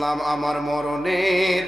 নাম আমার মরণের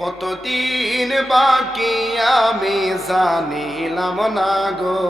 কতদিন বাকি, আমি জানিলাম না গো।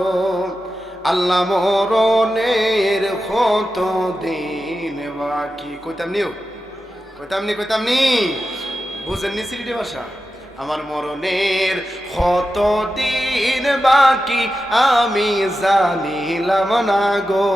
আল্লাহ মরণের কত দিন বাকি। কইতাম নিও কইতাম নি কইতাম নি? বুঝেন নি সিরিটি ভাষা? আমার মরণের কত দিন বাকি, আমি জানিলাম না গো।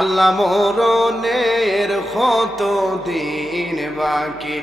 আল্লাহ মরণের কত দিন বাকি।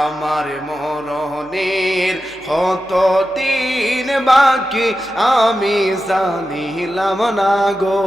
আমার মরণের কত দিন বাকি। আমি জানিলাম না গো,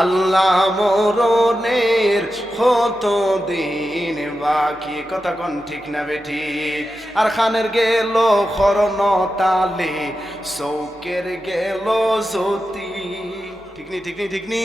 আল্লাহ মরণের কত দিন বাকি। কথা কোন ঠিক না বেঠিক আর খানের গেল খরণ তালে, চৌকের গেল জ্যোতি। ঠিক নি ঠিক নি ঠিক নি?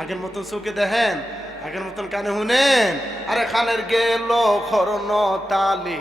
আগের মতন চৌকে দেখেন। আগের মতন কানে শুনেন। আরে খানের গেল খরণ তালে,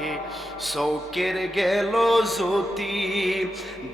চৌকের গেল জ্যোতি।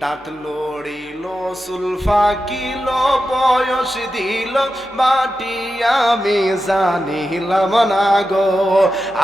দাঁত লড়িল, সুলফা কিল, বয়স দিল বাটি আমি জানিলাম না গো।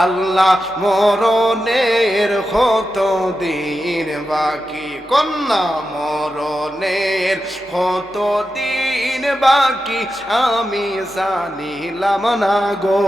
আল্লাহ মরণের কত দিন বাকি, কন্যা মরণের কত দিন বাকি, আমি জানিলাম না গো।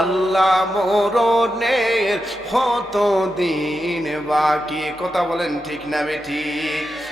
আল্লাহ মরণের কত দিন বাকি? কথা বলেন ঠিক না বেঠি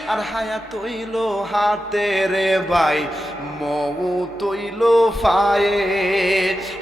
আর হায়া তৈল হাতে রে ভাই মৌ তৈল ফায়ে।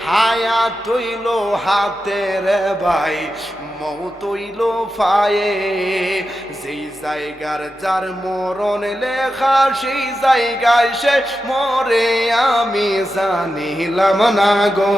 হায়া তৈল হাতে রে ভাই মৌ তৈল ফায়ে। যেই জায়গার যার মরণ লেখা, সেই জায়গায় সে মরে, আমি জানিলাম না গো,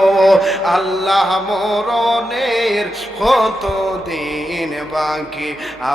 আল্লাহ মরণের কত দিন বাকি?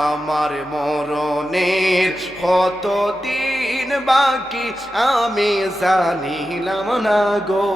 আমার মরণের কত দিন বাকি? আমি জানিলাম না গো,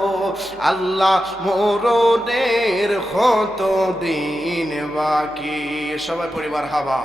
আল্লাহ মরণের কত দিন বাকি? সবাই পরিবার হাবা,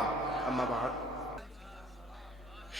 আম্মা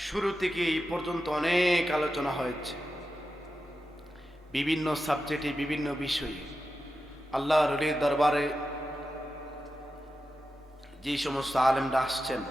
শুরু থেকে এই পর্যন্ত অনেক আলোচনা হয়েছে। বিভিন্ন সাবজেক্টে বিভিন্ন বিষয়ে আল্লাহ রলির দরবারে যে সমস্ত আলেমরা আসছেন,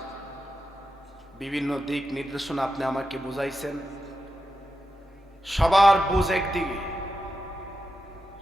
বিভিন্ন দিক নির্দেশনা আপনি আমাকে বুঝাইছেন। সবার বুঝ একদিকে,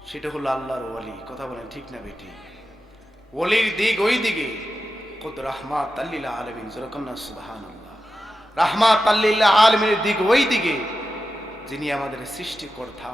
সেটা হলো আল্লাহর ওয়ালি। কথা বলেন ঠিক না বেটি? ওলির দিক ওই দিকে। কত রাহমাত আল্লিল্লাহ আলমিন, যেরকম সুবাহান রাহমাত আল্লিল্লাহ আলমিনের দিক ওই দিকে, যিনি আমাদের সৃষ্টিকর্তা।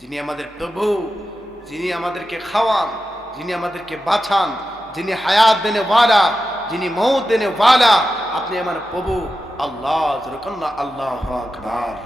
যিনি আমাদের প্রভু, যিনি আমাদেরকে খাওয়ান, যিনি আমাদেরকে বাঁচান, যিনি হায়াত দেনে ওয়ালা যিনি মৌত দেনে ওয়ালা আপনি আমার প্রভু, আল্লাহ আল্লাহ আকবার।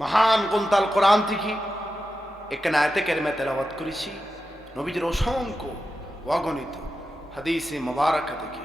মহান কুন্তাল কোরআন থেকে এখানে আয়তে কেরমে তেলাওয়াত করেছি। নবীজির অসংখ্য অগণিত হাদিসে মোবারকা থেকে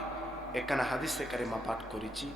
এখানে হাদিসে কারিমা পাঠ করেছি।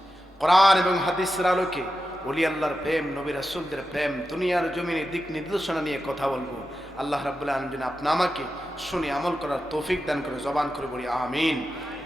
কোরআন এবং হাদিসের আলোকে অলি আল্লাহর প্রেম, নবী রাসুলদের প্রেম, দুনিয়ার জমিনে দিক নির্দেশনা নিয়ে কথা বলব। আল্লাহ রাবুল্লাহ আলমিন আপনি আমাকে শুনে আমল করার তৌফিক দান করে জবান করে বলি, আমিন।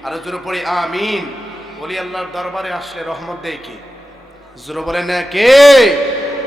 আরও জোরে পড়ি, আমিন। অলি আল্লাহর দরবারে আসলে রহমত দেয় কে? জোরে বলে না, কে?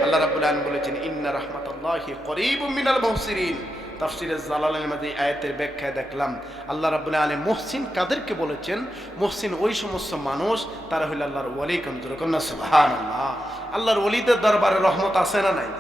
আল্লাহ রাবুল আলম বলেছেন, ইন্না রহমতুল্লাহি করিব মিনাল মুহসিরিন তাফসিরে জালালের এই আয়াতের ব্যাখ্যায় দেখলাম, আল্লাহ রাবুল আলম মুহসিন কাদেরকে বলেছেন, মুহসিন ওই সমস্ত মানুষ, তারা হইল আল্লাহর ওয়ালি কমজোর কন্যা সুবহান আল্লাহ আল্লাহর ওলিদের দরবারে রহমত আছে না নাই?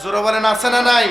জোরে বলেন আছে না নাই?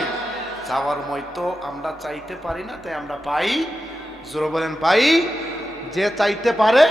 যাওয়ার মই তো আমরা চাইতে পারি না, তাই আমরা পাই, জোরে বলেন পাই, যে চাইতে পারে,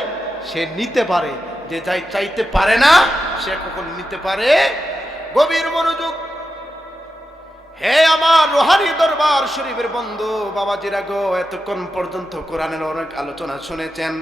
সে নিতে পারে। যে চাইতে পারে না, সে কখন নিতে পারে। গভীর মনোযোগ হে আমার রোহানি দরবার শরীফের বন্ধু বাবাজিরা গো, এতক্ষণ পর্যন্ত কোরআনের অনেক আলোচনা শুনেছেন।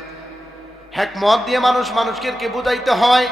হ্যাকমত দিয়ে মানুষ মানুষকে বুঝাইতে হয়?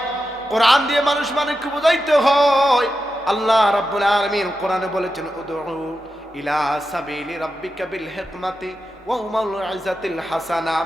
কোরআন দিয়ে মানুষ মানুষকে বুঝাইতে হয়। আল্লাহ রাব্বুল আলামিন কোরআনে বলেছেন, উদউ ইলা সাবিলি রাব্বিকা বিল হিকমাতি ওয়া মাউইজাতিল হাসানা।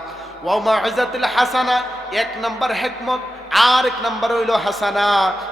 ওয়া মাউইজাতিল হাসানা এক নাম্বার হিকমত। আর এক নাম্বার হইল হাসানা।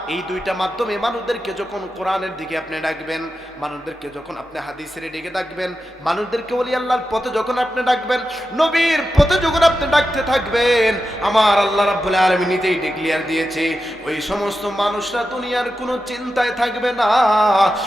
এই দুইটা মাধ্যমে মানুষদেরকে যখন কোরআনের দিকে আপনি ডাকবেন, মানুষদেরকে যখন আপনি হাদিসের দিকে ডাকবেন, মানুষদেরকে বলি আল্লাহর পথে যখন আপনি ডাকবেন, নবীর পথে যখন আপনি ডাকতে থাকবেন, আমার আল্লাহ রাব্বুল আলামিন নিজেই ডিক্লিয়ার দিয়েছে, ওই সমস্ত মানুষরা দুনিয়ার কোনো চিন্তায় থাকবে না।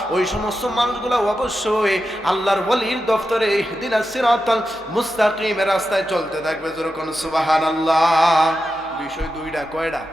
ওই সমস্ত মানুষগুলো অবশ্যই আল্লাহর বলির দফতরে ইহদিনা সিরাতাল মুস্তাকিমের রাস্তায় চলতে থাকবে। যেরকম সুবহানাল্লাহ। বিষয় দুইটা কয়ডা?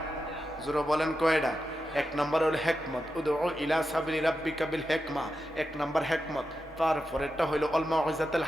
জোর বলেন কয়ডা? এক নম্বর হল হেকমত। উদ ইলা সাবিল রাব্বিকা কাবিল হেকমা। এক নম্বর হেকমত। তারপরেরটা হইল অলমা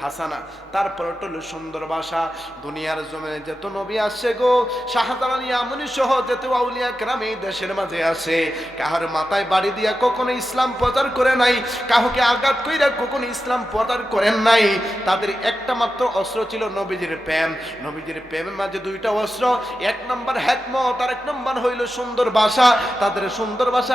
হাসানা। তারপরেরটা হলো সুন্দর ভাষা। দুনিয়ার জমিনে যত নবী আসে গো, শাহজালাল ইয়ামনি সহ যত আউলিয়া এই দেশের মাঝে আসে। কাহার মাথায় বাড়ি দিয়া কখনো ইসলাম প্রচার করে নাই, কাহকে আঘাত কইরা কখনো ইসলাম প্রচার করেন নাই। তাদের একটা মাত্র অস্ত্র ছিল নবীজির প্রেম। নবীজির প্রেমের মাঝে দুইটা অস্ত্র, এক নম্বর হেকমত আর এক নম্বর হইল সুন্দর ভাষা। তাদের সুন্দর ভাষা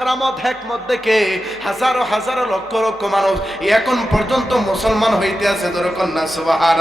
ক্রামত হেকমত দেখে হাজারো হাজারো লক্ষ লক্ষ মানুষ এখন পর্যন্ত মুসলমান হইতে আছে না সুবাহার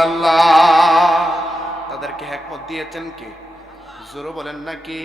তাদেরকে হ্যাকমত দিয়েছেন কি? জোরো বলেন নাকি?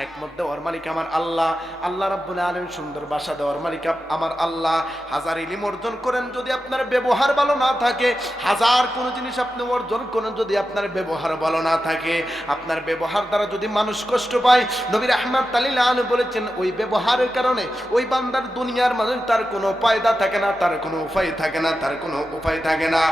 হেকমত দেওয়ার মালিক আমার আল্লাহ। আল্লাহ রাব্বুল আলামিন সুন্দর ভাষা দেওয়ার মালিক আমার আল্লাহ। হাজার ইলিম অর্জন করেন যদি আপনার ব্যবহার ভালো না থাকে। হাজার কোন জিনিস আপনি অর্জন করেন যদি আপনার ব্যবহার ভালো না থাকে। আপনার ব্যবহার দ্বারা যদি মানুষ কষ্ট পায় নবীর আহমদ তালিল আলু বলেছেন, ওই ব্যবহারের কারণে ওই বান্দার দুনিয়ার মানুষ তার কোনো পায়দা থাকে না, তার কোনো উপায় থাকে না, তার কোনো উপায় থাকে না।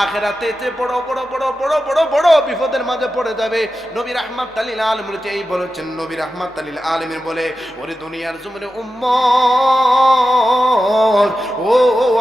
আখেরাতে যে বড় বড় বড় বড় বড় বড় বিপদের মাঝে পড়ে যাবে। নবীর আহমদ তালিল আলম বলেছে, এই বলেছেন নবীর আহমদ বলে, ওরে দুনিয়ার উম্মত, ও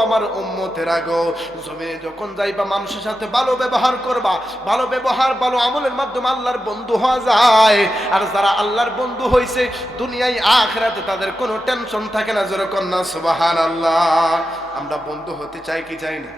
আমার উম্মতের আগো জমিনে যখন যাইবা মানুষের সাথে ভালো ব্যবহার করবা, ভালো ব্যবহার, ভালো আমলের মাধ্যমে আল্লাহর বন্ধু হওয়া যায়। আর যারা আল্লাহর বন্ধু হইছে, দুনিয়ায় আখরাতে তাদের কোনো টেনশন থাকে না, যেরকম না সুবাহান আল্লাহ আমরা বন্ধু হতে চাই কি চাই না?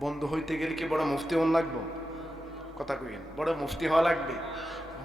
বন্ধু হইতে গেলে কি বড় মুফতি হন লাগবো? কথা কইেন বড় মুফতি হওয়া লাগবে।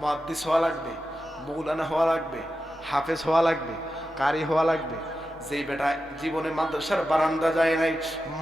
মুহাদ্দিস হওয়া লাগবে মৌলানা হওয়া লাগবে হাফেজ হওয়া লাগবে কারি হওয়া লাগবে। যেই বেটা জীবনে মাদ্রাসার বারান্দা যায় নাই,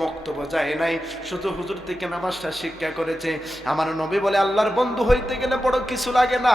মক্তব্য যায় নাই, শুধু হুজুর থেকে নামাজটা শিক্ষা করেছে। আমার নবী বলে, আল্লাহর বন্ধু হইতে গেলে বড় কিছু লাগে না।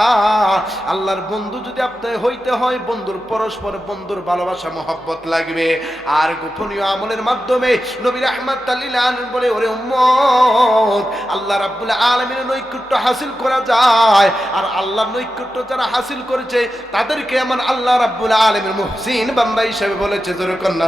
আল্লাহর বন্ধু যদি আপনি হইতে হয়, বন্ধুর পরস্পর বন্ধুর ভালোবাসা, মহব্বত লাগবে। আর গোপনীয় আমলের মাধ্যমে নবীর আহমদ তালিলান বলে, ওরে উম্মত, আল্লাহ রাব্বুল আলামিনের নৈকট্য হাসিল করা যায়। আর আল্লাহর নৈকুট্য যারা হাসিল করেছে, তাদেরকে আমার আল্লাহ রাব্বুল আলামিন মুহসিন বান্দা হিসেবে বলেছে। জোরে কন্যা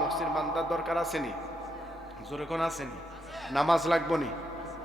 মুহসিন বান্দার দরকার আসেনি? জোরে কোন আসেনি? নামাজ লাগবো নি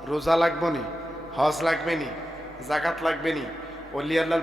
রোজা লাগবো নি হজ লাগবে নি জাকাত লাগবে নি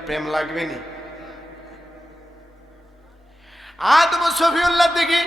প্রেম লাগবে নি দেখি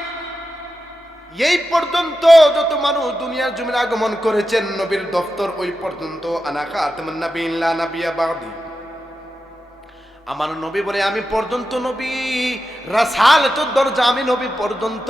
এই পর্যন্ত যত মানুষ দুনিয়ার জমির আগমন করেছেন, নবীর দফতর ওই পর্যন্ত আনাকা বাদি। আমার নবী বলে আমি পর্যন্ত নবী। রাসাল তো দরজা আমি নবী পর্যন্ত।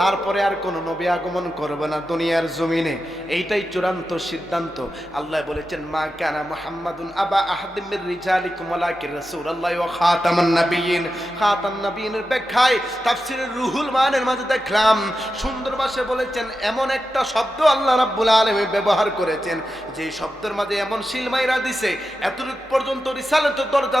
তারপরে আর কোন নবী আগমন করবে না দুনিয়ার জমিনে। এইটাই চূড়ান্ত সিদ্ধান্ত। আল্লাহ বলেছেন, মা কানা মুহাম্মাদুন আবা আহাদিম মির রিজালিকুম ওয়ালাকিন রাসূলুল্লাহ ওয়া খাতামান নাবিয়িন খাতাম নাবিয়িনের ব্যাখ্যায় তাফসীরের রুহুল মানের মাঝে দেখলাম, সুন্দর ভাষায় বলেছেন, এমন একটা শব্দ আল্লাহ রাব্বুল আলামিন ব্যবহার করেছেন, যে শব্দের মাঝে এমন শিলমাইরা দিছে। এতটুক পর্যন্ত রিসালাত দরজা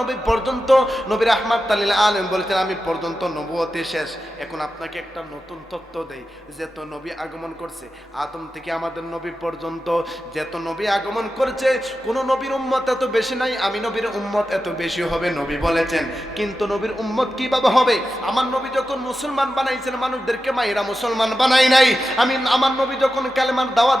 নবী পর্যন্ত নবীর আহমদ তালিল আলম বলেছেন, আমি পর্যন্ত নবুয়তে শেষ। এখন আপনাকে একটা নতুন তত্ত্ব দেই যেত নবী আগমন করছে। আদম থেকে আমাদের নবী পর্যন্ত যেত নবী আগমন করছে, কোন নবীর উম্মত এত বেশি নাই, আমি নবীর উম্মত এত বেশি হবে, নবী বলেছেন। কিন্তু নবীর উম্মত কীভাবে হবে? আমার নবী যখন মুসলমান বানাইছেন, মানুষদেরকে মায়েরা মুসলমান বানাই নাই। আমি, আমার নবী যখন কালেমার দাওয়াত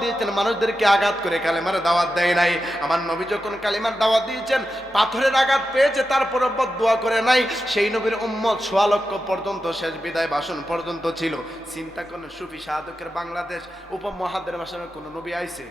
দিয়েছেন, মানুষদেরকে আঘাত করে কালেমার দাওয়াত দেয় নাই। আমার নবী যখন কালেমার দাওয়াত দিয়েছেন, পাথরের আঘাত পেয়েছে তারপরে দোয়া করে নাই। সেই নবীর উম্মত সোয়া লক্ষ পর্যন্ত শেষ বিদায় ভাষণ পর্যন্ত ছিল। চিন্তা করেন সুফি সাধকের বাংলাদেশ উপমহাদের ভাষণে কোনো নবী আইছে?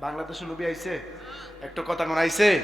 বাংলাদেশে নবী আইছে? একটু কথা কোন আইছে?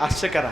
আসছে কারা?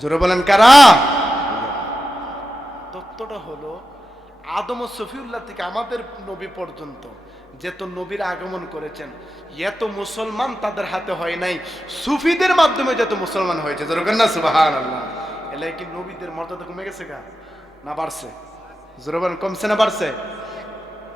জোরে বলেন কারা? তত্ত্বটা হলো, আদম ও সফিউল্লাহ থেকে আমাদের নবী পর্যন্ত যেত নবীর আগমন করেছেন এত মুসলমান তাদের হাতে হয় নাই। সুফিদের মাধ্যমে যত মুসলমান হয়েছে। যেরকম না সুবাহান আল্লাহ এলাই কি নবীদের মর্যাদা কমে গেছে গা? না বাড়ছে? জোরবান কমছে না বাড়ছে।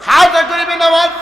হাত করিবে নামাজ,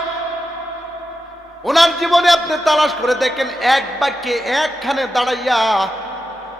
ওনার জীবনে আপনি তালাশ করে দেখেন, এক বাক্যে একখানে দাঁড়াইয়া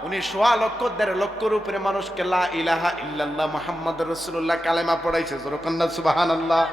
উনি সোয়া লক্ষ, দেড় লক্ষর উপরে মানুষকে লা ইলাহা ইল্লাল্লাহ মুহাম্মদ রসুল্লাহ কালেমা পড়াইছে, জোরকন্না সুবাহান আল্লাহ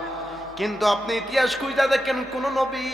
কিন্তু আপনি ইতিহাস খুঁজা দেখেন, কোন নবী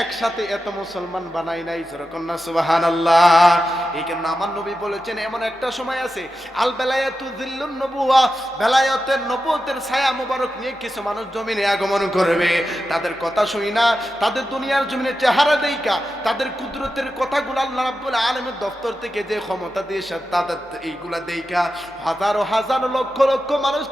একসাথে এত মুসলমান বানাই নাই জোরকন্না সুবাহান আল্লাহ এই জন্য আমার নবী বলেছেন, এমন একটা সময় আছে, আল বেলায়াতু জিল্লুন নবুয়া বেলায়াতের নবুয়তের ছায়া মুবারক নিয়ে কিছু মানুষ জমিনে আগমন করবে। তাদের কথা শুনি না, তাদের দুনিয়ার জমিনে চেহারা দেইকা তাদের কুদরতের কথাগুলো আল্লাহ রাব্বুল আলামিনের দফতর থেকে যে ক্ষমতা দিয়েছে তাদের এইগুলা দেইকা হাজারো, হাজার লক্ষ লক্ষ মানুষ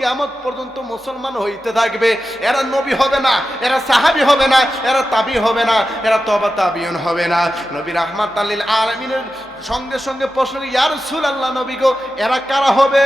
কেমন পর্যন্ত মুসলমান হইতে থাকবে। এরা নবী হবে না, এরা সাহাবি হবে না, এরা তাবি হবে না, এরা তবা তাবিয়ন হবে না। নবী রাহমাত আলিল আলামিনের সঙ্গে সঙ্গে প্রশ্ন ইয়া রাসূলুল্লাহ নবী গো, এরা কারা হবে?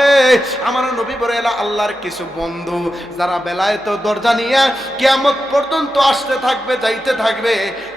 আমার নবী বলে এলা আল্লাহর কিছু বন্ধু, যারা বেলায়েত দরজা নিয়ে কিয়ামত পর্যন্ত আসতে থাকবে, যাইতে থাকবে,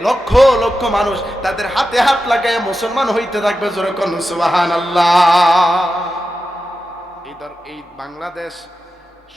লক্ষ লক্ষ মানুষ তাদের হাতে হাত লাগায় মুসলমান হইতে থাকবে। যেরকম সুবহানাল্লাহ। এই ধর এই বাংলাদেশ,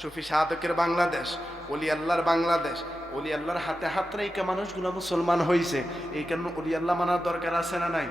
সুফি সাধকের বাংলাদেশ অলি আল্লাহর বাংলাদেশ অলি আল্লাহর হাতে হাত রেখে মানুষগুলো মুসলমান হয়েছে এই কারণে অলি আল্লাহ মানার দরকার আছে না নাই?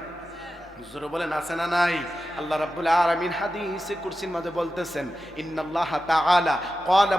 জোরে বলেন, আছে না নাই? আল্লাহ রাব্বুল আলামিন হাদিসে কুরসির বলতেছেন, ইন্নাল্লাহ তাআলা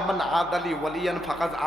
মান আদালি ওয়ালিয়ান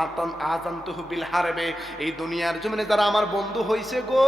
আতান, আযানতুহু বিল হারবে। এই দুনিয়ার জমিনে যারা আমার বন্ধু হইছে গো,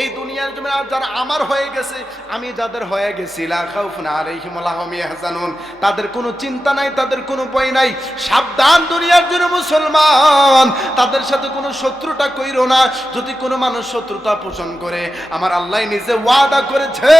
এই দুনিয়ার জমিনে যারা আমার হয়ে গেছে, আমি যাদের হয়ে গেছি, লা খাউফুন আলাইহিম ওয়া তাদের কোনো চিন্তা নাই, তাদের কোনো ভয় নাই। সাবধান দুনিয়ার জন্য মুসলমান। তাদের সাথে কোনো শত্রুতা কইরো না। যদি কোনো মানুষ শত্রুতা পোষণ করে, আমার আল্লাহ নিজে ওয়াদা করেছে।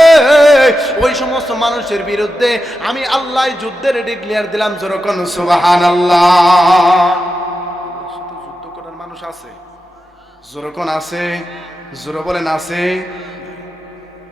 ওই সমস্ত মানুষের বিরুদ্ধে আমি আল্লাহ যুদ্ধের ডিক্লিয়ার দিলাম যেরকম সুবাহান আল্লাহ যুদ্ধ করার মানুষ আছে? জোরকন আছে? জোর বলেন, আছে?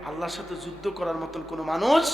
আল্লাহর সাথে যুদ্ধ করার মতন কোন মানুষ?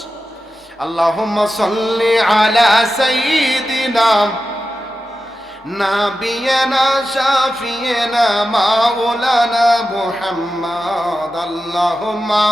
আল্লাহুম্মা সাল্লি আলা সাইয়্যিদিনা নাবিয়ানা শাফিয়ানা মাওলানা মুহাম্মদ আল্লাহুম্মা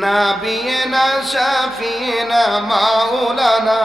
নাবিয়ানা শাফিয়ানা মাওলানা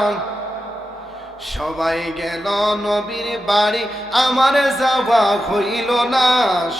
সবাই গেল নবীর বাড়ি, আমার যাওয়া হইল না।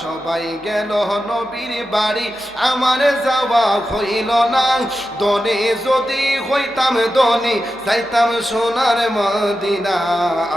সবাই গেল নবীর বাড়ি, আমার যাওয়া হইল না। দনে যদি হইতাম দনে যাইতাম সোনার মদিনা।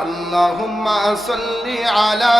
আল্লাহুম্মা সাল্লি আলা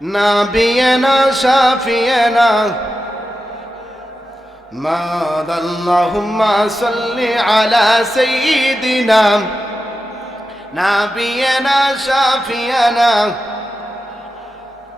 সাফিয়ে শাফিয়ানা। ماذا اللهم صل على سيدنا نبينا شافينا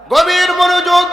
গভীর মনোযোগ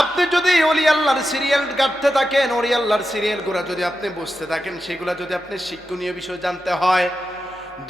আপনি যদি অলি আল্লাহর সিরিয়াল কাটতে থাকেন অলি আল্লাহর সিরিয়াল গুলা যদি আপনি বুঝতে থাকেন সেগুলা যদি আপনি শিক্ষণীয় বিষয় জানতে হয়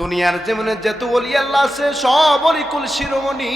দুনিয়ার যেমন যত অলি আল্লাহ আছে সব অলিকুল শিরোমণি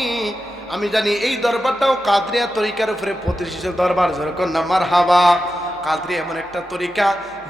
আমি জানি এই দরবারটাও কাদরিয়া তরিকার উপরে প্রতিষ্ঠিত দরবার যেরকম নামার হাবা কাদরি এমন একটা তরিকা,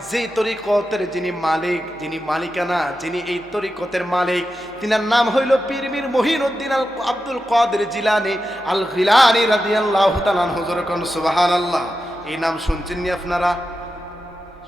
যেই তরিকতের যিনি মালিক, যিনি মালিকানা, যিনি এই তরিকতের মালিক, তিনার নাম হইল পীরমির মহিনুদ্দিন আল আব্দুল কাদের জিলানি আল গিলানি রাদিয়াল্লাহু তাআলা হুজুর কোন সুবহানাল্লাহ। এই নাম শুনছেননি আপনারা?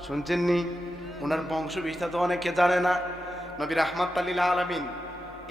শুনছেননি? ওনার বংশ বিস্তার তো অনেকে জানে না। নবী রাহমাত আলামিন,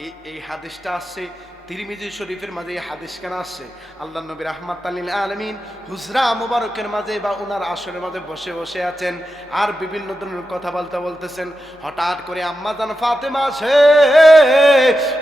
এই এই হাদিসটা আসছে তিরমিজি শরীফের মাঝে এই হাদিস কেন আসছে? আল্লাহ নবী রাহমাত আলিল আলমিন হুজরা মুবারকের মাঝে বা ওনার আসরের মাঝে বসে বসে আছেন আর বিভিন্ন ধরনের কথা বলতে বলতেছেন। হঠাৎ করে আম্মাজান ফাতেমা আছে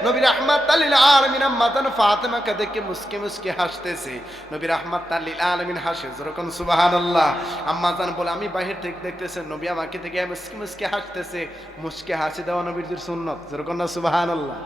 নবী রাহমাত আলিল আলমিন আম্মাজান ফাতেমাকে দেখে মুসকে মুসকে হাসতেছে। নবী রাহমাত আলিল আলমিন হাসে, যেরকম সুবাহান আল্লাহ আম্মাজান বলে, আমি বাহির থেকে দেখতেছে, নবী আমাকে থেকে মুসকে মুসকে হাসতেছে। মুসকে হাসি দেওয়া নবীর সুন্নত, যেরকম না সুবাহান আল্লাহ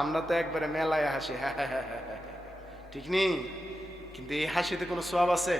আমরা তো একবারে মেলায় হাসি হ্যাঁ হ্যাঁ হ্যাঁ হ্যাঁ ঠিক নেই? কিন্তু এই হাসিতে কোনো সোয়াব আছে?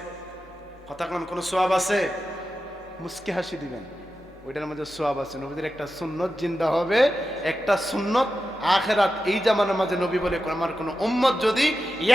কথা কোন কোনো সোয়াব আছে? মুসকে হাসি দিবেন। ওইটার মধ্যে সোয়াব আছে। নবীদের একটা সুন্নত জিন্দা হবে, একটা সুন্নত আখেরাত এই জামানার মাঝে নবী বলে আমার কোনো উম্মত যদি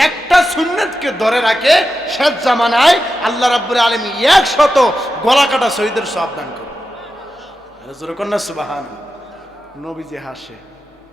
একটা সুন্নতকে ধরে রাখে, শেষ জামানায় আল্লাহ রাব্বুল আলম একশত গলা কাটা শহীদের সব দান করবে। জোরে কন্যা সুবাহান নবী যে হাসে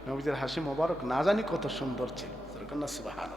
নবীদের হাসি মোবারক না জানি কত সুন্দর ছিল। যেরকম না সুবাহান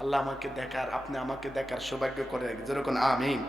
আল্লাহ আমাকে দেখার, আপনি আমাকে দেখার সৌভাগ্য করে যেরকম, আমিন।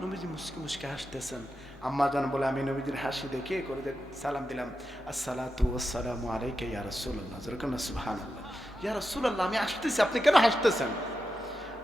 নবীজি মুসকে মুসকে হাসতেছেন। আম্মা জান বলে, আমি নবীজির হাসি দেখে করে সালাম দিলাম। আসসালাতু আসসালামু আলাইকা ইয়া রাসূলুল্লাহ। যেরকম না, সুবহানাল্লাহ। ইয়া রাসূলুল্লাহ, আমি হাসতেছি, আপনি কেন হাসতেছেন?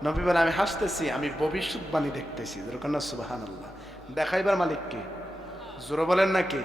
নবী বলে, আমি হাসতেছি, আমি ভবিষ্যৎবাণী দেখতেছি। যেরকম না, সুবহানাল্লাহ। দেখাইবার মালিক কে? জোরে বলেন না কে?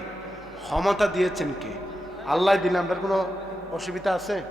ক্ষমতা দিয়েছেন কে? আল্লাহ দিলে আপনার কোনো অসুবিধা আছে?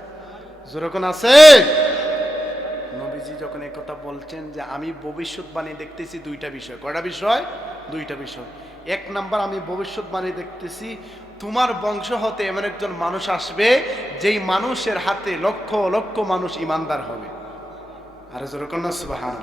যেরকম আছে? নবীজি যখন এই কথা বলছেন যে আমি ভবিষ্যৎবাণী দেখতেছি দুইটা বিষয়। কয়টা বিষয়? দুইটা বিষয়। এক নাম্বার, আমি ভবিষ্যৎবাণী দেখতেছি, তোমার বংশ হতে এমন একজন মানুষ আসবে, যেই মানুষের হাতে লক্ষ লক্ষ মানুষ ইমানদার হবে। আর যেরকম না সুবাহান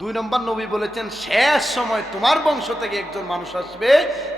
দুই নম্বর নবী বলেছেন, শেষ সময় তোমার বংশ থেকে একজন মানুষ আসবে।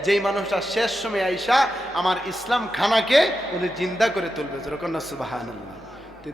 যেই মানুষটা শেষ সময় আইসা আমার ইসলাম খানাকে উনি জিন্দা করে তুলবে।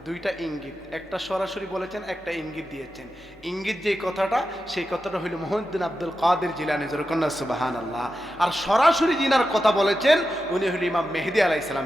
দুইটা ইঙ্গিত, একটা সরাসরি বলেছেন, একটা ইঙ্গিত দিয়েছেন। ইঙ্গিত যে কথাটা, সেই কথাটা হইল মোহাম্মদিন আব্দুল কাদের জিলানি যেরকম না সুবাহান আল্লাহ আর সরাসরি জিনার কথা বলেছেন, উনি হইল ইমাম মেহেদি আলাহ ইসলাম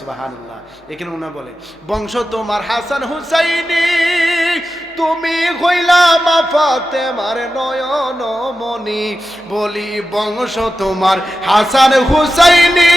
সুবাহান আল্লাহ এখানে উনি বলে, বংশ তোমার হাসান হুসাইনি তুমি হইলা মা ফাতেমার নয়ন মনি বলি বংশ তোমার হাসান হুসাইনি।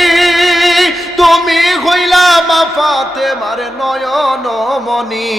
তুমি হইলা মা ফাতেমার নয়ন মনি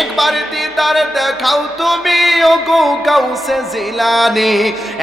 একবার দিদার দেখাও তুমি ও গো গাউসে জিলানি।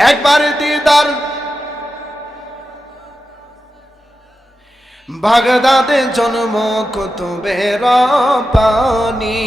একবার দিদার বাগদাদে জন্ম কুতুবের পানি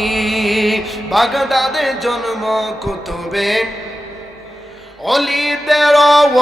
বাগদাদে জন্ম কুতুবে অলিদের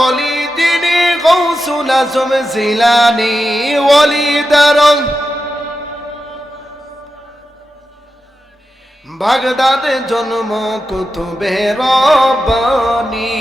অলি দিনী গৌসুল আজম জিলানি। অলিদের বাগদাদে জন্ম কুতুবের বাণী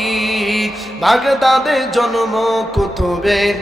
বাগদাদে জন্ম কুতুবের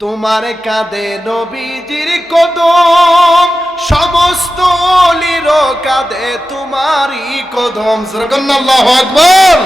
তোমার কাঁদে নবীজির কদম, সমস্ত অলির কাঁদে তোমারই কদম। সরকাল্লাহ আকবর।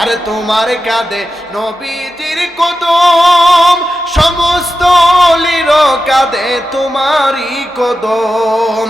আরে তোমার কাঁদে নবীজির কদম, সমস্ত অলির কাঁদে তোমারই কদম।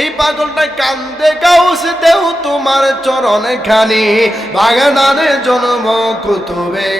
এই পাগলটা কান্দে গাউস দেও তোমার চরণ খানি বাগানারে জন্ম কুতুবে।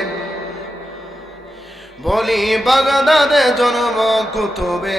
বলি বাগদাদে জন্ম কুতুবে।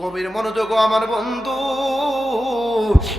গভীর মনোযোগ আমার বন্ধু।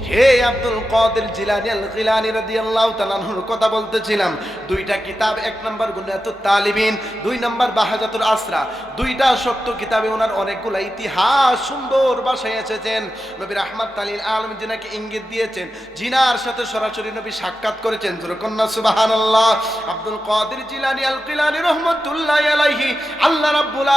হে আব্দুল কাদের জিলানি আল গিলানি রাদিয়াল্লাহু তাআলার কথা বলতেছিলাম। দুইটা কিতাব, এক নাম্বার গুনিয়াতুত তালিবিন, দুই নাম্বার বাহাজাতুল আসরা। দুইটা সত্য কিতাবে ওনার অনেকগুলো ইতিহাস সুন্দর ভাষায় এসেছেন। নবী রাহমাত তালিল আলম জিনাকে ইঙ্গিত দিয়েছেন, জিনার সাথে সরাসরি নবী সাক্ষাৎ করেছেন। জোরকন্যা সুবহানাল্লাহ। আব্দুল কাদের জিলানি আল গিলানি রহমাতুল্লাহ আলাইহি, আল্লাহ রাব্বুল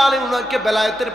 আলামিন ওনাকে বেলায়েতের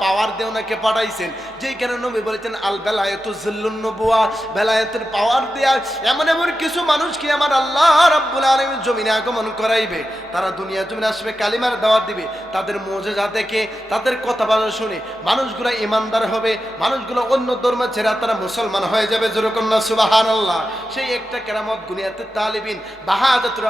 পাওয়ার দিয়ে ওনাকে পাঠাইছেন যেই কেন নবী বলেছেন, আল বেলায়েতু জিল্লুন নবুয়া বেলায়েতের পাওয়ার দেয়া, এমন এমন কিছু মানুষকে আমার আল্লাহ রাব্বুল আলামিন জমিনে আগমন করাইবে। তারা দুনিয়া জমিনে আসবে, কালিমার দাওয়াত দিবে, তাদের মোজেজা দেখে, তাদের কথা বলা শুনে, মানুষগুলো ইমানদার হবে, মানুষগুলো অন্য ধর্ম ছেড়ে তারা মুসলমান হয়ে যাবে যেরকম না সুবাহান আল্লাহ সেই একটা কেরামত গুনিয়াতে তালিবিন বাহাদাতুর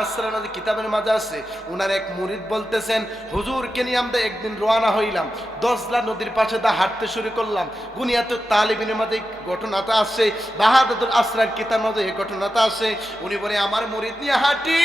আসরার মাঝে কিতাবের মাঝে আছে। ওনার এক মুরিদ বলতেছেন, হুজুরকে নিয়ে আমরা একদিন রোয়ানা হইলাম। দশলা নদীর পাশে দা হাঁটতে শুরু করলাম। গুনিয়াতে তালিবিনের মাঝে ঘটনাটা আসছে বাহাদাতুর আসরার কিতাব মাঝে এই ঘটনাটা আসে উনি বলে, আমার মুরিদ নিয়ে হাঁটি।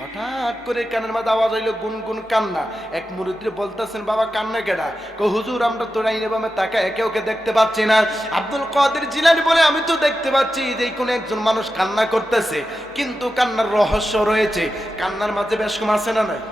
হঠাৎ করে কানের মাঝে আওয়াজ হইল, গুনগুন কান্না। এক মুরিদ্রে বলতেছেন, বাবা, কান্না কেডা? কো, হুজুর, আমরা তোরা ইনেবামে তাকা একে ওকে দেখতে পাচ্ছি না। আব্দুল কাদের জিলানি বলে, আমি তো দেখতে পাচ্ছি যে কোন একজন মানুষ কান্না করতেছে, কিন্তু কান্নার রহস্য রয়েছে। কান্নার মাঝে বেশ কম আছে না নাই?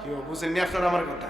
কি বুঝেননি আপনার আমার কথা?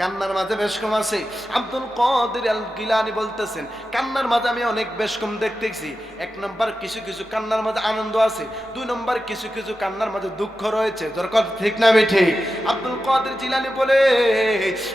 কান্নার মাঝে বেশ কম আছে। আব্দুল কাদের আল গিলানি বলতেছেন, কান্নার মাঝে আমি অনেক বেশ কম দেখতেছি। এক নম্বর কিছু কিছু কান্নার মাঝে আনন্দ আছে, দুই নম্বর কিছু কিছু কান্নার মাঝে দুঃখ রয়েছে। দরকার ঠিক না বেঠে আব্দুল কাদের জিলানি বলে,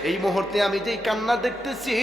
এই মুহূর্তে আমি যেই কান্না দেখতেছি,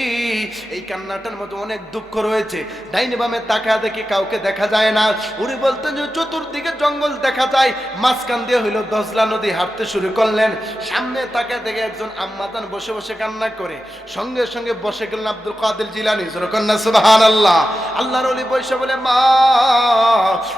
এই কান্নাটার মধ্যে অনেক দুঃখ রয়েছে। ডাইনে বামে তাকা দেখে কাউকে দেখা যায় না। উনি বলতেন যে চতুর্দিকে জঙ্গল দেখা যায়। মাঝখান দিয়ে হইল দশলা নদী, হাঁটতে শুরু করলেন। সামনে তাকা দেখে একজন আম্মাদান বসে বসে বসে কান্না করে, সঙ্গে সঙ্গে বসে গেলেন আব্দুল কাদের জিলানি। জোরকন্যা সুবাহান আল্লাহ আল্লাহর অলি বসে বলে, মা,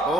ও,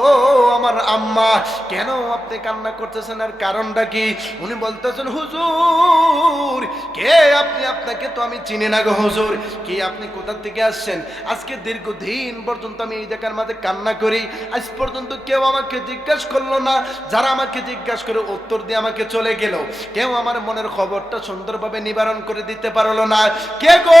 আমার আম্মা, কেন আপনি কান্না করতেছেন? আর কারণটা কি? উনি বলতেছেন, হুজুর, কে আপনি? আপনাকে তো আমি চিনি না গো হুজুর। কে আপনি? কোথা থেকে আসছেন? আজকে দীর্ঘদিন পর্যন্ত আমি এই জায়গার মাঝে কান্না করি। আজ পর্যন্ত কেউ আমাকে জিজ্ঞাসা করল না। যারা আমাকে জিজ্ঞাসা করে উত্তর দিয়ে আমাকে চলে গেল। কেউ আমার মনের খবরটা সুন্দরভাবে নিবারণ করে দিতে পারল না। কে গো?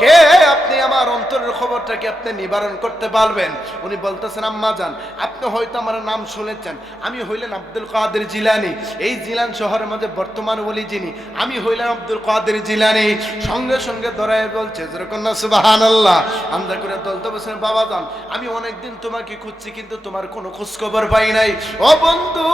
কে আপনি আমার অন্তরের খবরটাকে আপনি নিবারণ করতে পারবেন? উনি বলতেছেন, আম্মা যান, আপনি হয়তো আমার নাম শুনেছেন। আমি হইলেন আব্দুল কাদের জিলানি। এই জিলান শহরের মধ্যে বর্তমান বলি যিনি, আমি হইলাম আব্দুল কাদের জিলানি। সঙ্গে সঙ্গে দরায় বলছে যেরকম না সুবাহান আল্লাহ আন্দা করে দলতে বলছেন, বাবা যান, আমি অনেকদিন তোমাকে খুঁজছি, কিন্তু তোমার কোনো খোঁজ খবর পাই নাই। ও বন্ধু,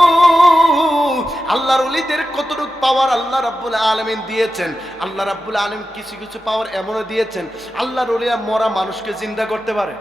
আল্লাহর অলিদের কতটুক পাওয়ার আল্লাহ রাব্বুল আলমিন দিয়েছেন? আল্লাহ রাব্বুল আলম কিছু কিছু পাওয়ার এমনও দিয়েছেন, আল্লাহর অলিয়া মরা মানুষকে চিন্তা করতে পারে?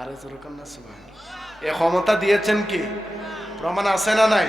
আরে যেরকম না এ ক্ষমতা দিয়েছেন কি? প্রমাণ আছে না নাই?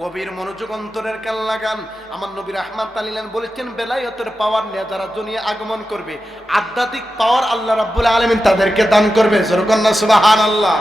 গভীর মনোযোগ অন্তরের কান লাগান আমার নবীর আহমদ তালিলান বলেছেন, বেলায়তের পাওয়ার নিয়ে যারা দুনিয়া আগমন করবে, আধ্যাত্মিক পাওয়ার আল্লাহ রাব্বুল আলমিন তাদেরকে দান করবে। না সুবাহান আল্লাহ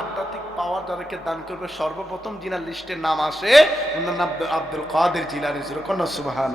আধ্যাত্মিক পাওয়ার যাদেরকে দান করবে, সর্বপ্রথম জিনার লিস্টের নাম আসে, ওনার আব্দুল কাদের জিলানি। না সুবাহান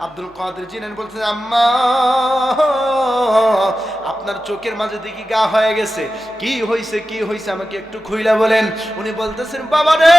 আব্দুল কাদের জিনেন বলছেন আম্মা আপনার চোখের মাঝে দেখি গা হয়ে গেছে। কি হইছে কি হইছে, আমাকে একটু খুইলা বলেন। উনি বলতেছেন, বাবা রে,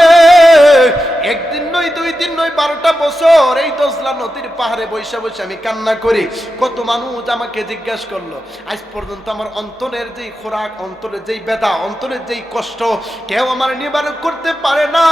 একদিন নয়, দুই দিন নয়, বারোটা বছর এই দশলা নদীর পাহাড়ে বৈশা বসে আমি কান্না করি। কত মানুষ আমাকে জিজ্ঞাসা করল, আজ পর্যন্ত আমার অন্তরের যেই খোরাক, অন্তরের যেই ব্যথা, অন্তরের যেই কষ্ট, কেউ আমার নিবারণ করতে পারে না।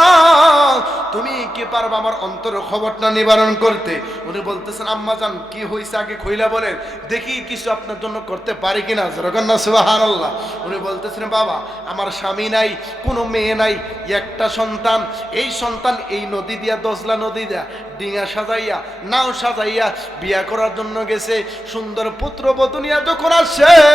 তুমি কি পারবে আমার অন্তরের খবরটা নিবারণ করতে? উনি বলতেছেন, আম্মা জান, কি হয়েছে আগে খইলা বলেন। দেখি কিছু আপনার জন্য করতে পারি কিনা? না সুবাহান আল্লাহ উনি বলতেছেন, বাবা, আমার স্বামী নাই, কোনো মেয়ে নাই, একটা সন্তান, এই সন্তান এই নদী দিয়া দজলা নদী দিয়া ডিঙা সাজাইয়া, নাও সাজাইয়া বিয়া করার জন্য গেছে। সুন্দর পুত্র বতুনিয়া যখন আসে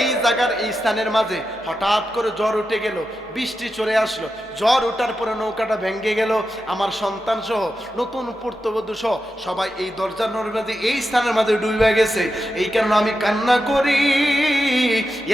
এই জায়গার এই স্থানের মাঝে হঠাৎ করে জ্বর উঠে গেল, বৃষ্টি চলে আসলো। জ্বর ওঠার পরে নৌকাটা ভেঙে গেল। আমার সন্তান সহ নতুন পুত্রবধূ সহ সবাই এই দরজার মাঝে এই স্থানের মাঝে ডুবে গেছে। এই কারণে আমি কান্না করি।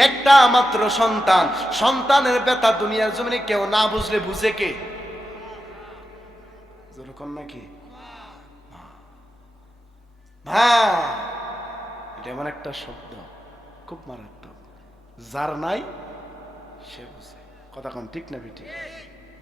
একটা মাত্র সন্তান, সন্তানের ব্যথা দুনিয়ার জমিনে কেউ না বুঝলে বুঝে কে? যেরকম নাকি? এটা এমন একটা শব্দ, খুব মারাত্মক। যার নাই, সে বুঝে। কথা কোন, ঠিক না বেটি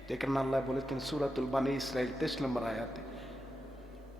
দেখেন আল্লাহ বলেছেন সুরাতুল বানি ইসরাইল তেইশ নম্বর আয়াতে,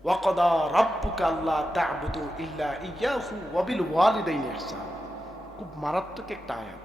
ওয়াকদা রাব্বুকা আল্লাহ তা'বুদু ইল্লা ইয়াহু ওয়া বিল ইহসান। খুব মারাত্মক একটা আয়াত।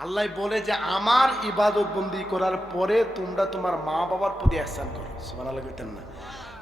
আল্লাহ বলে যে, আমার ইবাদত বন্দি করার পরে তোমরা তোমার মা বাবার প্রতি ihsan করো। সুবহানাল্লাহ কইতেন না।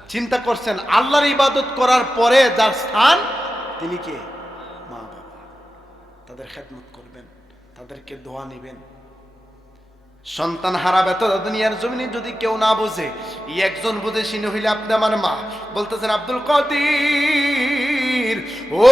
চিন্তা করছেন, আল্লাহর ইবাদত করার পরে যার স্থান, তিনি কে? মা বাবা। তাদের খেদমত করবেন, তাদেরকে দোয়া নেবেন। সন্তান হারা ব্যথা দুনিয়ার জমিনে যদি কেউ না বোঝে একজন বুঝে সিনে হইলে আপনি আমার মা। বলতেছেন, আব্দুল কাদির। ও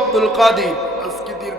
আব্দুল কাদির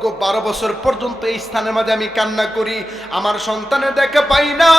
দীর্ঘ বারো বছর পর্যন্ত এই স্থানের মাঝে আমি কান্না করি। আমার সন্তানের দেখা পাই না।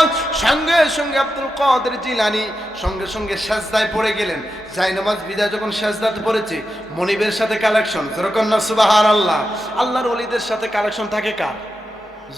সঙ্গে সঙ্গে আব্দুল কাদের জিলানি সঙ্গে সঙ্গে সেজদায় পড়ে গেলেন। যাই নামাজ বিদায় যখন সেজদাতে পড়েছে, মনিবের সাথে কালেকশন যেরকম না সুবাহার আল্লাহ আল্লাহর অলিদের সাথে কালেকশন থাকে কার?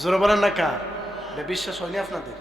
জোরে বলেন না কার? এটা বিশ্বাস হয়নি আপনাদের?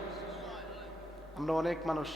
আমরা অনেক মানুষ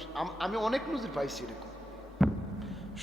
আমি অনেক নজির পাইছি এরকম।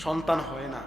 সন্তান হয় না।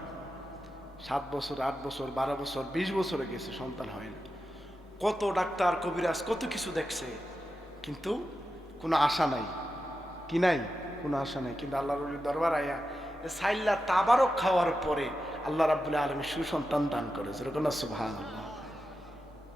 সাত বছর, আট বছর, বারো বছর, বিশ বছরে গেছে, সন্তান হয় না। কত ডাক্তার, কবিরাজ, কত কিছু দেখছে, কিন্তু কোনো আশা নাই। কি নাই? কোনো আশা নাই। কিন্তু আল্লাহর ওলির দরবার আয়া সাইল্লা তাবারক খাওয়ার পরে আল্লাহ রাবুল্লাহ আলমী সুসন্তান দান করে। যেরকম না সুবহান আল্লাহ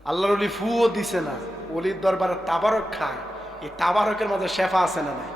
আল্লাহর ফুও দিছে না অলির দরবারে তাবারক খায়। এই তাবারকের মধ্যে শেফা আছে না নাই?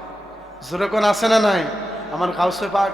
যেরকম আছে না নাই? আমার কাউসে পাক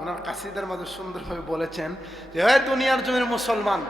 ওনার কাসিদের মধ্যে সুন্দরভাবে বলেছেন যে হ্যাঁ দুনিয়ার জমির মুসলমান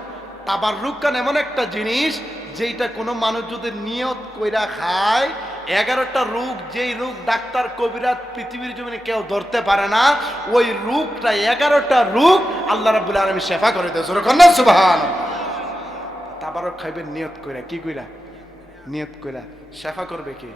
তাবার রুকান এমন একটা জিনিস যেইটা কোনো মানুষ যদি নিয়ত কইরা খায়, এগারোটা রোগ যেই রোগ ডাক্তার কবিরাজ পৃথিবীর জমিনে কেউ ধরতে পারে না, ওই রোগটা এগারোটা রোগ আল্লাহ রাবুল আলমী শেফা করে দেয়। না সুবাহান তাবারক খাইবেন নিয়ত কইরা, কি কইরা? নিয়ত কইরা। শেফা করবে কে?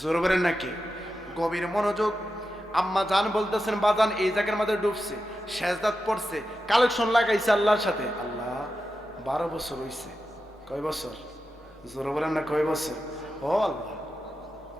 জোর বলেন নাকি গভীর মনোযোগ আম্মা জান বলতেছেন, বাজান, এই জায়গার মধ্যে ডুবছে শেষদাত পড়ছে কালেকশন লাগাইছে আল্লাহর সাথে। আল্লাহ, বারো বছর হইছে। কয় বছর? জোর বলেন না, কয় বছর? ও আল্লাহ,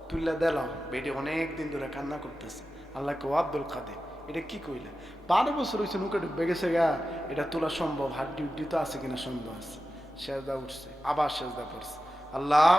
তুইলা দিলাম বেটি অনেক দিন ধরে কান্না করতেছে। আল্লাহ কেউ আব্দুল কাদের, এটা কি কইলে? বারো বছর হয়েছে নৌকা ডুবে গেছে গা। এটা তোলা সম্ভব হাড্ডি উড্ডি তো আছে কিনা সন্দেহ আছে। সেজদা উঠছে, আবার সেজদা পড়ছে। আল্লাহ,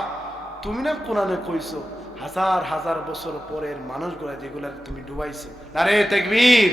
তুমি না কোরআনে কইছো হাজার হাজার বছর পরের মানুষগুলা যেগুলা তুমি ডুবাইছো। আরে তেকবীর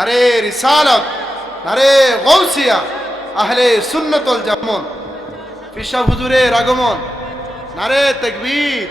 আরে রিসালত আরে গৌসিয়া আহলে সুন্নতল জামন পিসা হুজুরের আগমন, নারে তেকবীর।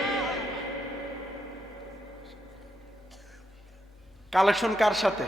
কালেকশন কার সাথে?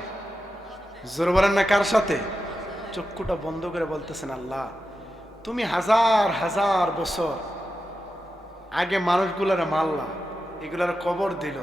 জোর বলেন না কার সাথে? চক্ষুটা বন্ধ করে বলতেছেন, আল্লাহ, তুমি হাজার হাজার বছর আগে মানুষগুলার মারলা এগুলার কবর দিল।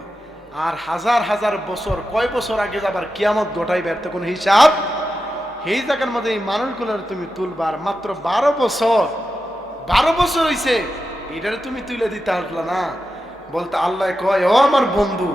আর হাজার হাজার বছর, কয় বছর আগে যাবার কিয়ামত গোটাইবে ব্যর্থ কোন হিসাব এই জায়গার মধ্যে এই মানুষগুলোর তুমি তুলবার মাত্র বারো বছর বারো বছর হয়েছে এটারে তুমি তুলে দিতে আসলো না। বলতে আল্লাহ কয়, ও আমার বন্ধু,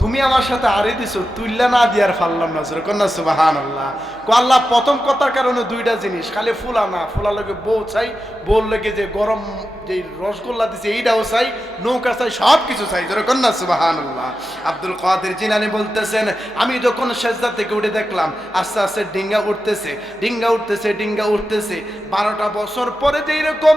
তুমি আমার সাথে আরে দিছো তুললা না দিয়ার ফাল্লাম না। যেরকম না সুবাহান আল্লাহ কো আল্লাহ, প্রথম কথার কারণে দুইটা জিনিস, খালি ফুলা না ফুলা লাগে বউ চাই, বউর লাগে যে গরম যে রসগোল্লা দিছে, এইটাও চাই, নৌকা চাই সব কিছু চাই। যেরকম না সুবাহান আল্লাহ আব্দুল কাদের জিনানি বলতেছেন, আমি যখন সেজদা থেকে উঠে দেখলাম, আস্তে আস্তে ডিঙ্গা উঠতেছে ডিঙ্গা উঠতেছে ডিঙ্গা উঠতেছে। বারোটা বছর পরে যেই রকম,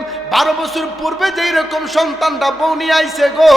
বারো বছর পূর্বে যেই রকম সন্তানটা বউ নিয়ে আইছে গো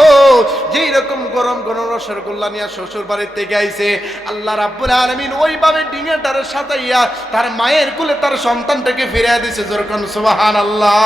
যেই রকম গরম গরম রসগোল্লা নিয়ে শ্বশুর বাড়ির থেকে আইছে, আল্লাহ রাব্বুল আলামিন ওইভাবে ডিঙাটারে সাজাইয়া তার মায়ের কুলে তার সন্তানটাকে ফিরিয়ে দিছে। যেরকম সুবাহান আল্লাহ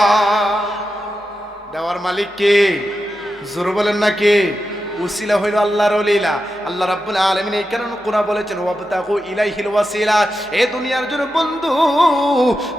দেওয়ার মালিক কে? জোর বলেন না কে? উসিলা হইল আল্লাহর লীলা আল্লাহ রাব্বুল আলামিন এই কারণে কোরআন বলেছেন, ওয়াবতাগু ইলাইহিল ওয়াসিলা। এ দুনিয়ার জন্য বন্ধু,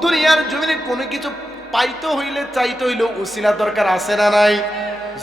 দুনিয়ার জমিনে কোনো কিছু পাইতে হইলে, চাইতে হইলে উসিলা দরকার আছে না নাই?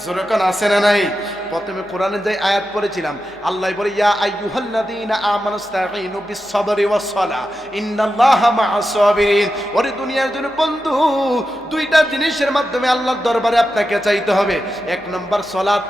জোরকান আছে না নাই? প্রথমে কোরআনে যে আয়াত পড়েছিলাম, আল্লাহ বলে, ইয়া আইয়ুহাল্লাযীনা আমানুস্তাঈনু বিস-সাবরি ওয়াস-সালাহ, ইন্নাল্লাহা মা'আস সাবিরিন। ওরে দুনিয়ার জন্য বন্ধু, দুইটা জিনিসের মাধ্যমে আল্লাহর দরবারে আপনাকে চাইতে হবে। এক নম্বর সালাত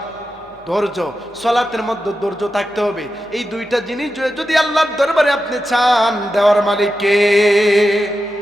ধৈর্য। সলাতের মধ্যে ধৈর্য থাকতে হবে। এই দুইটা জিনিস যদি- আল্লাহর দরবারে আপনি চান, দেওয়ার মালিককে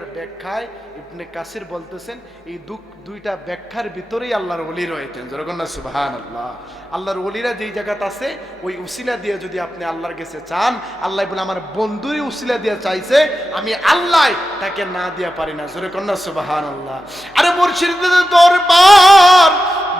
দুইটার ব্যাখ্যায় ইবনে কাসির বলতেছেন, এই দুইটা ব্যাখ্যার ভিতরেই আল্লাহর ওলি রয়েছেন। যেরকম না সুবহান আল্লাহ আল্লাহর ওলিরা যেই জায়গাতে আছে, ওই উসিলা দিয়ে যদি আপনি আল্লাহর কাছে চান, আল্লাহ বলে, আমার বন্ধুরই উসিলা দিয়ে চাইছে, আমি আল্লাহ তাকে না দিয়া পারি না। যেরকম না সুবহান আল্লাহ আরে মুর্শিদের দরবার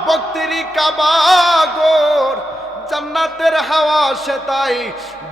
ভক্তেরই কাবাগর জান্নাতের হাওয়া সে তাই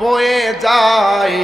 বয়ে যায়,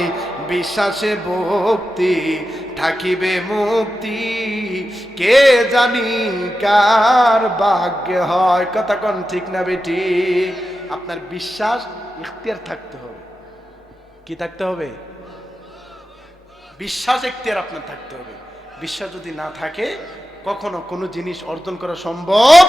বিশ্বাসে ভক্তি থাকিবে মুক্তি। কে জানি কার ভাগ্য হয়। কথা কন ঠিক না বেটি? আপনার বিশ্বাস, ইখতিয়ার থাকতে হবে। কি থাকতে হবে? বিশ্বাস এখতিয়ার আপনার থাকতে হবে। বিশ্বাস যদি না থাকে, কখনো কোনো জিনিস অর্জন করা সম্ভব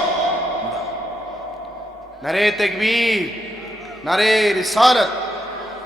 না। নারে তেকবীর, নারে রিসালত,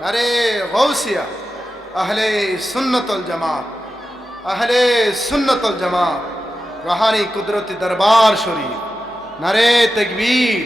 নারে গৌসিয়া আহলে সুন্নতল জামাত। আহলে সুন্নতল জামাত, রহানি কুদরতি দরবার শরীফ, নারে তেকবীর।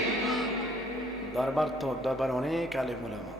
দরবার তো দরবার অনেক আলে মোলামা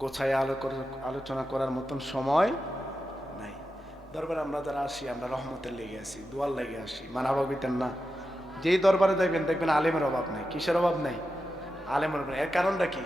গোছায় আলো আলোচনা করার মতন সময় নাই। দরবারে আমরা যারা আসি, আমরা রহমতের লেগে আসি, দোয়ার লেগে আসি মানাভাবিতেন না। যেই দরবারে দেখবেন দেখবেন আলেমের অভাব নাই, কিসের অভাব নাই? আলেমের অভাব। এর কারণটা কি?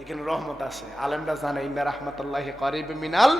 এখানে রহমত আছে। আলেমরা জানে, ইন্না রহমতুল্লাহ করিব মিনাল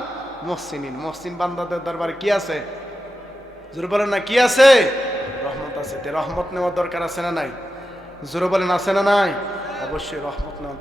মহসিনিন। মহসিন বান্দাদের দরবারে কি আছে? জোর বলেন না, কি আছে? রহমত আছে। তে রহমত নেওয়ার দরকার আছে না নাই? জোরে বলেন, আছে না নাই? অবশ্যই রহমত নেওয়ার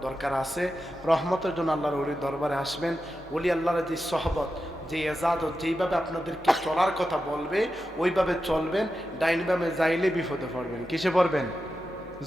দরকার আছে। রহমতের জন্য আল্লাহর ওলি দরবারে আসবেন। ওলি আল্লাহর যে সহবত, যে এজাদত যেইভাবে আপনাদেরকে চলার কথা বলবে, ওইভাবে চলবেন। ডাইনবামে যাইলে বিপদে পড়বেন। কিসে পড়বেন?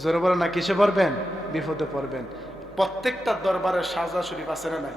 জোরে বলেন না, কিসে পড়বেন? বিপদে পড়বেন। প্রত্যেকটা দরবারে সাজা শরীফ আছে না নাই?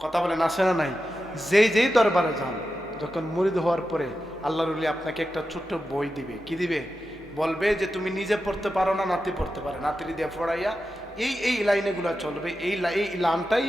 কথা বলেন, আছে না নাই? যেই যেই দরবারে যান, যখন মুরিদ হওয়ার পরে আল্লাহ রুলি আপনাকে একটা ছোট্ট বই দিবে। কি দিবে? বলবে যে তুমি নিজে পড়তে পারো না, নাতি পড়তে পারে। নাতিরি দিয়ে পড়াইয়া এই এই লাইনেগুলো চলবে। এই এই লামটাই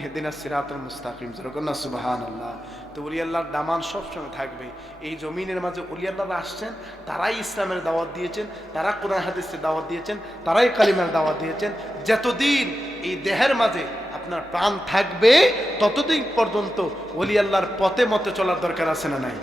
হেদিনা সিরাতুল মুস্তাকিম। যেরকম না সুবাহান আল্লাহ তো উলি আল্লাহর দামান সবসময় থাকবে। এই জমিনের মাঝে উলি আল্লাহরা আসছেন, তারাই ইসলামের দাওয়াত দিয়েছেন, তারা কোরআন হাদিসের দাওয়াত দিয়েছেন, তারাই কালিমের দাওয়াত দিয়েছেন। যতদিন এই দেহের মাঝে আপনার প্রাণ থাকবে, ততদিন পর্যন্ত ওলি আল্লাহর পথে মতে চলার দরকার আছে না নাই?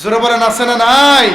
জোরে বলেন, আছে না নাই?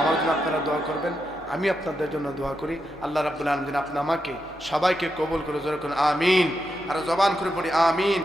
আমার জন্য আপনারা দোয়া করবেন। আমি আপনাদের জন্য দোয়া করি। আল্লাহ রাবুল আলমদিন আপনি আমাকে সবাইকে কবল করে যেরকম আমিন। আর জবান করে পড়ি আমিন।